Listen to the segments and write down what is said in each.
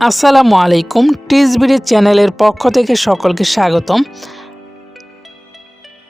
আসসালামু আলাইকুম টিজবিডি চ্যানেলের পক্ষ থেকে সকলকে স্বাগতম।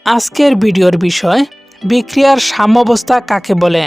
আজকের ভিডিওর বিষয়, বিক্রিয়ার সাম্যবস্থা কাকে বলে?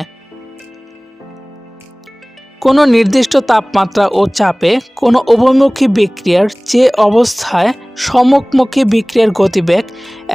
কোনো নির্দিষ্ট তাপমাত্রা ও চাপে কোনো উভয়মুখী বিক্রিয়ার যে অবস্থায় সম্মুখমুখী বিক্রিয়ার গতিবেগ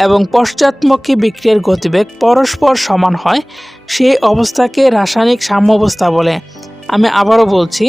এবং পশ্চাৎমুখী বিক্রিয়ার গতিবেগ পরস্পর সমান হয়, সেই অবস্থাকে রাসায়নিক সাম্যবস্থা বলে। আমি আবারও বলছি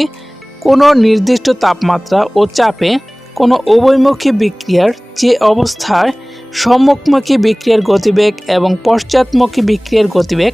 কোনো নির্দিষ্ট তাপমাত্রা ও চাপে কোনো উভয়মুখী বিক্রিয়ার যে অবস্থায় সম্মুখমুখী বিক্রিয়ার গতিবেগ এবং পশ্চাৎমুখী বিক্রিয়ার গতিবেগ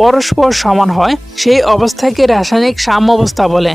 পরস্পর সমান হয়, সেই অবস্থাকে রাসায়নিক সাম্যাবস্থা বলে।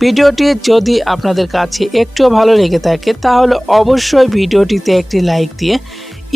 ভিডিওটি যদি আপনাদের কাছে একটু ভালো লেগে থাকে, তাহলে অবশ্যই ভিডিওটিতে একটি লাইক দিয়ে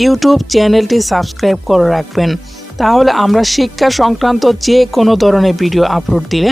ইউটিউব চ্যানেলটি সাবস্ক্রাইব করে রাখবেন। তাহলে আমরা শিক্ষা সংক্রান্ত যে কোনো ধরনের ভিডিও আপলোড দিলে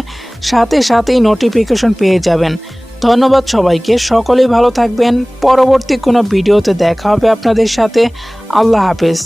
সাথে সাথেই নোটিফিকেশন পেয়ে যাবেন। ধন্যবাদ সবাইকে, সকলেই ভালো থাকবেন। পরবর্তী কোনো ভিডিওতে দেখা হবে আপনাদের সাথে। আল্লাহ হাফেজ।